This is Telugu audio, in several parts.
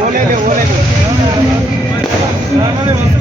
ઓલે લે ઓલે લે.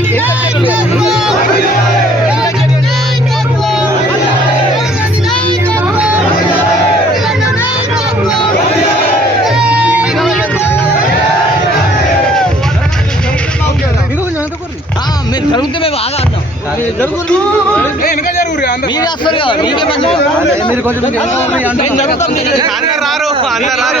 రారు అందరు రారు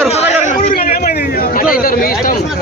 మీ ఇష్టం వస్తున్నా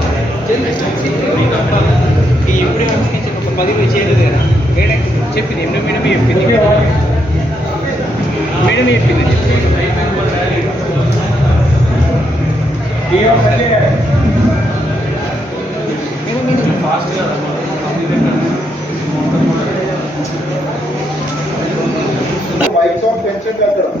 Tiga.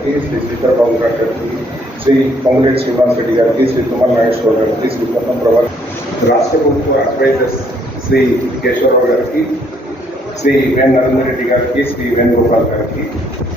గారికి శ్రీ శ్రీధరబాబు గారికి శ్రీ పొంగులేటి శ్రీనివాస్ రెడ్డి గారికి శ్రీ తుమ్మల నాగేశ్వర గారికి శ్రీ పొన్నం ప్రభా రాష్ట్ర ప్రభుత్వ అడ్వైజర్స్ శ్రీ కేశవరావు గారికి శ్రీ వేణు నరేంద్ర రెడ్డి గారికి శ్రీ వేణుగోపాల్ గారికి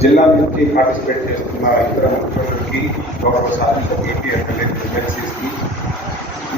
జిల్లా నుంచి పార్టిసిపేట్ చేస్తున్న ఇతర ముఖ్యమంత్రులకి గౌరవ సాధిత ఏపీ ఎమ్మెల్యే ఎమ్మెల్సీస్కి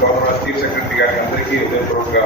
గౌరవ చీఫ్ సెక్రటరీ గారికి అందరికీ హృదయపూర్వక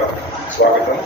స్వాగతం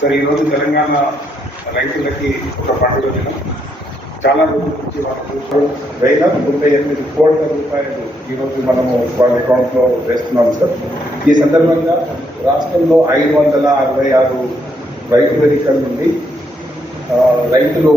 సార్ ఈరోజు తెలంగాణ రైతులకి ఒక పండుగ దినం. చాలా రోజుల నుంచి వాళ్ళకు వేల ముప్పై ఎనిమిది కోట్ల రూపాయలు ఈరోజు మనము వాళ్ళ అకౌంట్లో వేస్తున్నాం సార్. ఈ సందర్భంగా రాష్ట్రంలో ఐదు వందల అరవై ఆరు రైతు వేదికల నుండి రైతులు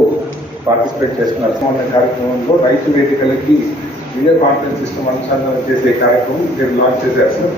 పార్టిసిపేట్ చేస్తున్నారు. అనే కార్యక్రమంలో రైతు వేదికలకి వీడియో కాన్ఫరెన్స్ సిస్టమ్ అనుసంధానం చేసే కార్యక్రమం మీరు లాంచ్ చేశారు సార్.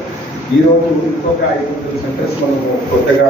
ఈ రోజు ఇంకొక ఐదు వందల సెంటర్స్ మనము కొత్తగా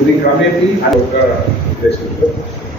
ఇది క్రమేపీ అని ఒక ఉద్దేశం.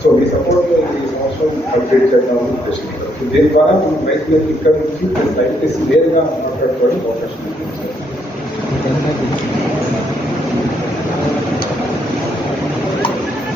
సో మీ సపోర్ట్ ఈ సంవత్సరం కంప్లీట్ చేద్దామని ఉద్దేశం. దీని ద్వారా మనం రైతులకు ఇక్కడ నుంచి రైతులు నేరుగా మాట్లాడుకోవడం అవకాశం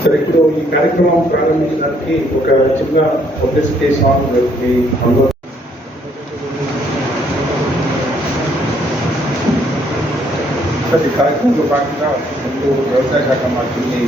సార్ ఇప్పుడు ఈ కార్యక్రమం ప్రారంభించడానికి ఒక చిన్న పబ్లిసిటీ సాంగ్ మీ అనుభవం సార్ ఈ కార్యక్రమంలో భాగంగా ముందు వ్యవసాయ శాఖ మంత్రిని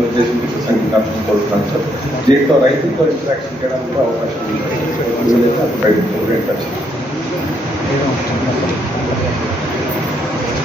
ఉద్దేశించి సంగీతాన్ని కోరుతున్నాను సార్ దీంట్లో రైతులతో ఇంటరాక్షన్ చేయడానికి కూడా అవకాశం ఉంది సార్ వీలైతే అప్పుడు రైతులతో కూడా ఇంటరాక్షన్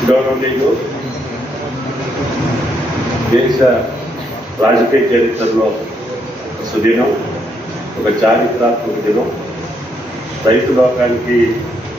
గౌరవనీయులు దేశ రాజకీయ చరిత్రలో ఒక సుదినం ఒక చారిత్రాత్మక దినం రైతు లోకానికి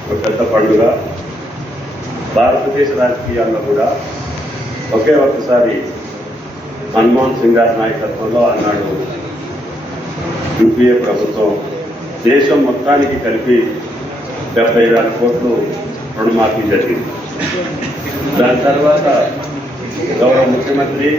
ఒక పెద్ద పండుగ భారతదేశ రాజకీయాల్లో కూడా ఒకే ఒక్కసారి మన్మోహన్ సింగ్ గారి నాయకత్వంలో అన్నాడు యూపీఏ ప్రభుత్వం దేశం మొత్తానికి కలిపి డెబ్బై వేల కోట్లు రుణమాఫీ జరిగింది. దాని తర్వాత గౌరవ ముఖ్యమంత్రి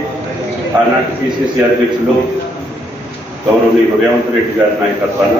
ఆనాటి పిసిసి అధ్యక్షులు గౌరవనీయులు రేవంత్ రెడ్డి గారి నాయకత్వాన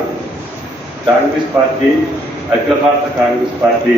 కాంగ్రెస్ పార్టీ అఖిల భారత కాంగ్రెస్ పార్టీ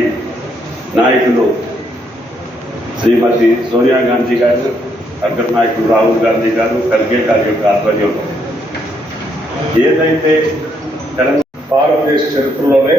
నాయకులు శ్రీమతి సోనియా గాంధీ గారు అగ్ర నాయకుడు రాహుల్ గాంధీ గారు ఖర్గే గారి యొక్క ఆధ్వర్యంలో. ఏదైతే తెలంగాణ భారతదేశ చరిత్రలోనే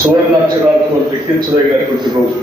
సువర్ణాక్షరాలతో లిఖించదగినటువంటి రోజు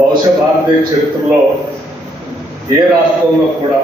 బహుశా భారతదేశ చరిత్రలో ఏ రాష్ట్రంలో కూడా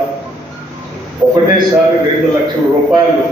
ఒకటేసారి రెండు లక్షల రూపాయలు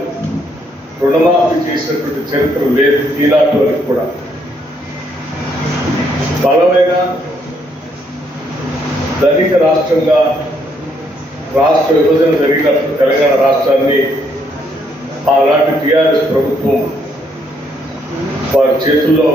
రుణమాఫీ చేసినటువంటి చరిత్ర లేదు ఈనాటి వరకు కూడా. బలమైన ధనిక రాష్ట్రంగా రాష్ట్ర విభజన జరిగినప్పుడు తెలంగాణ రాష్ట్రాన్ని ఆనాటి టీఆర్ఎస్ ప్రభుత్వం వారి చేతుల్లో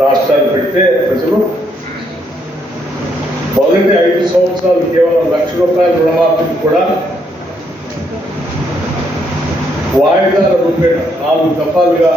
రాష్ట్రాన్ని పెడితే ప్రజలు మొదటి ఐదు సంవత్సరాలు కేవలం లక్ష రూపాయల రుణమాఫీకి కూడా వాయిదాల రూపే నాలుగు దఫాలుగా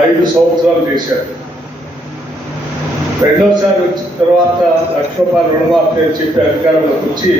ఐదు సంవత్సరాలు చేశారు. రెండోసారి వచ్చిన తర్వాత లక్ష రూపాయల రుణమాఫీ అని చెప్పి అధికారంలోకి వచ్చి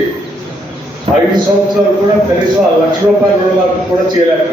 ఐదు సంవత్సరాలు కూడా కనీసం ఆ లక్ష రూపాయల రుణమాఫీ కూడా చేయలేక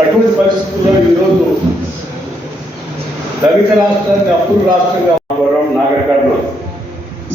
అటువంటి పరిస్థితుల్లో ఈరోజు దళిత రాష్ట్రాన్ని అప్పుల రాష్ట్రంగా రామాపురం నాగరికర్ణం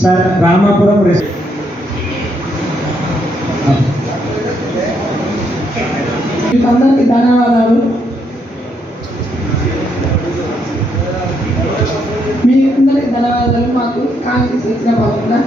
సార్ రామాపురం అందరికీ ధన్యవాదాలు మీ అందరికీ ధన్యవాదాలు. మాకు కాంగ్రెస్ వచ్చిన కాకుండా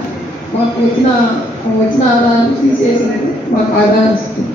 మాకు వచ్చిన వచ్చిన ఆదాయం తీసేసినది మాకు ఆదాయం ఇస్తుంది.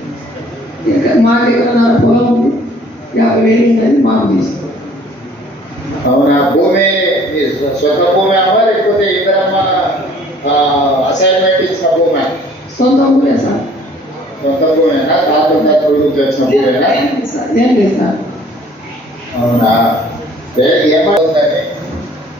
ఇక మాకు ఎక్కడైనా పొలం ఉంది. యాభై వేలు ఉన్నది మాకు తీసుకో అవునా? భూమి మీ సొంత భూమి అవ్వ లేకపోతే ఇతరమ్మ అసైన్మెంట్ ఇచ్చిన భూమి? సొంత ఊరే సార్. సొంత భూమేనా? తాత కొడుకు తెచ్చిన భూమేనా? ఏం లేదు సార్ ఏం లేదు సార్. అవునా? ఏ- ఏమవుతుందని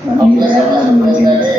అప్పుల సమస్య ఉందని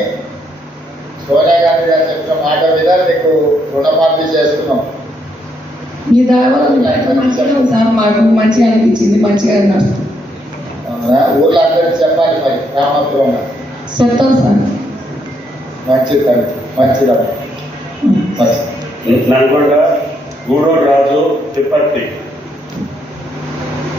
సోనియా గాంధీ గారు చెప్పిన మాట మీద నీకు రుణమాఫీ చేస్తున్నాం మీ సార్ మాకు మంచిగా అనిపించింది మంచిగా నడుస్తుంది. ఊర్లో అందరికి చెప్పాలి మరి గ్రామత్వంగా చెప్తాం సార్. మంచిది మంచిదమ్మ మంచిది నల్గొండ గూడూరు రాజు తిప్పర్తి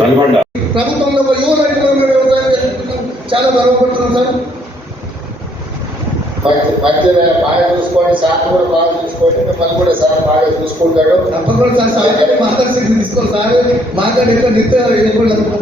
నల్గొండ ప్రభుత్వంలో ఒక యువ చాలా గర్వపడుతున్నాం సార్? మంచిగా బాగా చూసుకోండి సార్ కూడా బాగా చూసుకోండి మిమ్మల్ని కూడా సార్ బాగా చూసుకుంటాడు. తప్పకుండా సార్ సార్ మార్గదర్శకం తీసుకోవాలి సార్. మాట్లాడి ఎట్లా నిత్య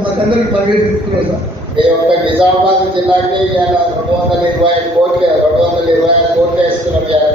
మాకందరికి పర్మిట్ తీసుకున్నాం సార్. ఈ యొక్క నిజామాబాద్ జిల్లాకి రెండు వందల ఇరవై ఐదు కోట్లు రెండు వందల ఇరవై ఐదు కోట్లు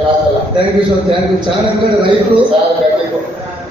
ఖాతాలో thank you sir thank you చాలా రైతులు సార్ గట్టి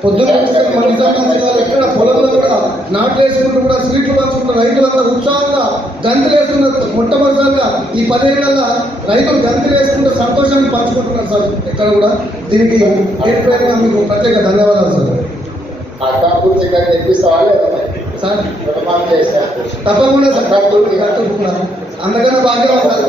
పొద్దున్న చూస్తే మన నిజామాబాద్ ఎక్కడ పొలంలో కూడా నాట్లు వేసుకుంటూ కూడా స్వీట్లు పంచుకుంటూ రైతులంతా ఉత్సాహంగా గంతులు వేస్తున్నారు మొట్టమొదటిసారిగా ఈ పదేళ్ళలో రైతులు గంతులు వేసుకుంటూ సంతోషాన్ని పంచుకుంటున్నారు సార్. ఎక్కడ కూడా దీనికి పేరుగా మీకు ప్రత్యేక ధన్యవాదాలు సార్. సార్ తప్పకుండా సార్. అందుకనే భాగ్యం సార్.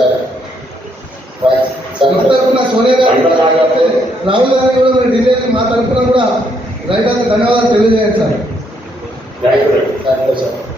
మా తరఫున సోనియా గారు, రాహుల్ గాంధీ కూడా మీరు ఢిల్లీ మా తరఫున కూడా రైతులకు ధన్యవాదాలు తెలియజేయండి సార్.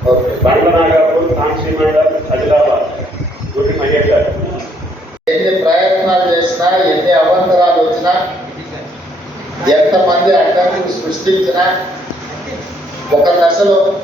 ఓకే ఎన్ని ప్రయత్నాలు చేసినా ఎన్ని అవంతరాలు వచ్చినా ఎంతమంది అడ్డంకులు సృష్టించినా ఒక దశలో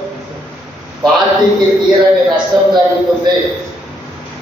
పార్టీకి తీరని నష్టం జరుగుతుంది.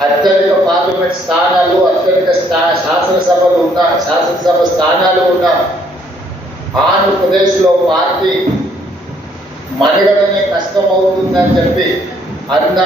అత్యధిక పార్లమెంట్ స్థానాలు అత్యధిక స్థా- శాసనసభలు ఉన్న శాసనసభ స్థానాలు ఉన్న ఆంధ్రప్రదేశ్లో పార్టీ మనుగడనే కష్టమవుతుందని చెప్పి అన్న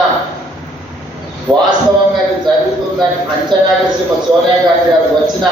వాస్తవంగా జరుగుతుందని అంచనా వేసి మా సోనియా గాంధీ గారు వచ్చిన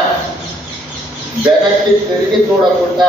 వెనక్కి తిరిగి చూడకుండా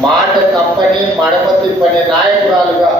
మాట తప్పని మడమ తిప్పని నాయకురాలుగా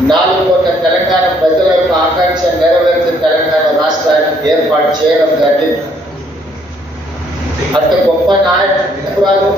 నాలుగు కోట్ల తెలంగాణ ప్రజల యొక్క ఆకాంక్ష నెరవేర్చి తెలంగాణ రాష్ట్రాన్ని ఏర్పాటు చేయడం జరిగింది. అంత గొప్ప నాయకురాలు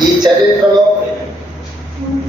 ఈ చరిత్రలో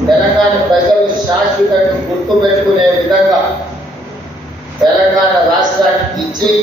తెలంగాణ ప్రజలు శాశ్వతంగా గుర్తు పెట్టుకునే విధంగా తెలంగాణ రాష్ట్రానికి ఇచ్చి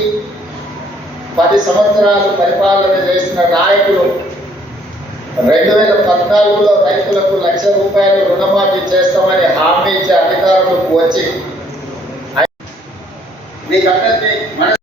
పది సంవత్సరాలు పరిపాలన చేసిన నాయకులు రెండు వేల పద్నాలుగులో రైతులకు లక్ష రూపాయలు రుణమాఫీ చేస్తామని హామీ ఇచ్చే అధికారులకు వచ్చి మీకందరికీ మన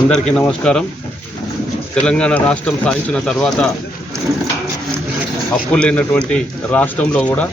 అందరికీ నమస్కారం. తెలంగాణ రాష్ట్రం సాధించిన తర్వాత అప్పులు లేనటువంటి రాష్ట్రంలో కూడా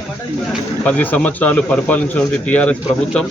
పది సంవత్సరాలు పరిపాలించినటువంటి టీఆర్ఎస్ ప్రభుత్వం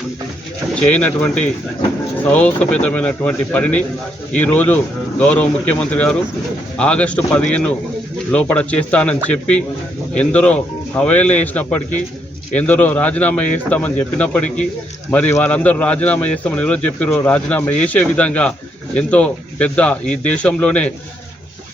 చేయనటువంటి సాహసోపేతమైనటువంటి పనిని ఈరోజు గౌరవ ముఖ్యమంత్రి గారు ఆగస్టు పదిహేను లోపల చేస్తానని చెప్పి ఎందరో హవేలు వేసినప్పటికీ ఎందరో రాజీనామా చేస్తామని చెప్పినప్పటికీ మరి వారందరూ రాజీనామా చేస్తామని ఎవరో చెప్పారో రాజీనామా చేసే విధంగా ఎంతో పెద్ద ఈ దేశంలోనే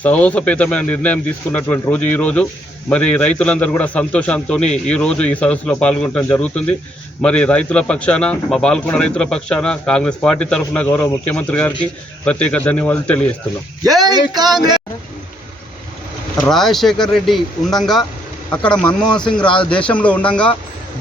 సహోసపేతమైన నిర్ణయం తీసుకున్నటువంటి రోజు ఈరోజు మరి రైతులందరూ కూడా సంతోషంతో ఈ రోజు ఈ సదస్సులో పాల్గొనడం జరుగుతుంది. మరి రైతుల పక్షాన మా పాల్గొన్న రైతుల పక్షాన కాంగ్రెస్ పార్టీ తరఫున గౌరవ ముఖ్యమంత్రి గారికి ప్రత్యేక ధన్యవాదాలు తెలియజేస్తున్నాం. రాజశేఖర్ రెడ్డి ఉండంగా అక్కడ మన్మోహన్ సింగ్ రా దేశంలో ఉండంగా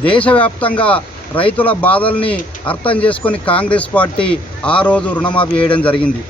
దేశవ్యాప్తంగా రైతుల బాధల్ని అర్థం చేసుకొని కాంగ్రెస్ పార్టీ ఆ రోజు రుణమాఫీ చేయడం జరిగింది.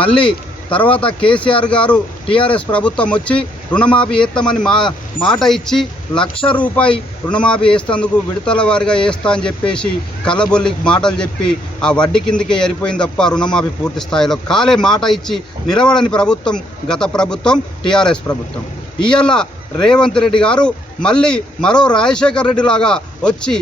మళ్ళీ తర్వాత కేసీఆర్ గారు టీఆర్ఎస్ ప్రభుత్వం వచ్చి రుణమాఫీ చేస్తామని మా మాట ఇచ్చి లక్ష రూపాయి రుణమాఫీ వేస్తేందుకు విడతల వారిగా వేస్తా అని చెప్పేసి కలబొల్లి మాటలు చెప్పి ఆ వడ్డీ కిందకే ఎరిపోయింది తప్ప రుణమాఫీ పూర్తి స్థాయిలో కాలే మాట ఇచ్చి నిలవడని ప్రభుత్వం గత ప్రభుత్వం టీఆర్ఎస్ ప్రభుత్వం. ఇవాళ రేవంత్ రెడ్డి గారు మళ్ళీ మరో రాజశేఖర్ రెడ్డి లాగా వచ్చి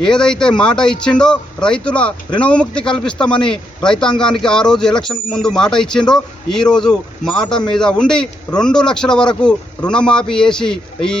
ఏదైతే మాట ఇచ్చిండో రైతుల రుణముక్తి కల్పిస్తామని రైతాంగానికి ఆ రోజు ఎలక్షన్కి ముందు మాట ఇచ్చిండ్రో ఈరోజు మాట మీద ఉండి రెండు లక్షల వరకు రుణమాఫీ చేసి ఈ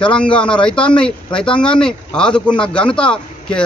తెలంగాణ రైతాన్ని రైతాంగాన్ని ఆదుకున్న ఘనత కే-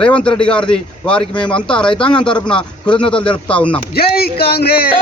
రేవంత్ రెడ్డి గారిది. వారికి మేమంతా రైతాంగం తరపున కృతజ్ఞతలు తెలుపుతా ఉన్నాం. జై కాంగ్రెస్!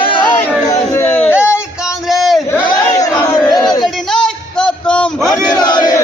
జై కాంగ్రెస్! నాయకత్వం.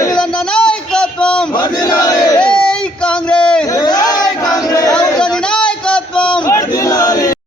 వీళ్ళన్న నాయకత్వం. జై కాంగ్రెస్. నాయకత్వం.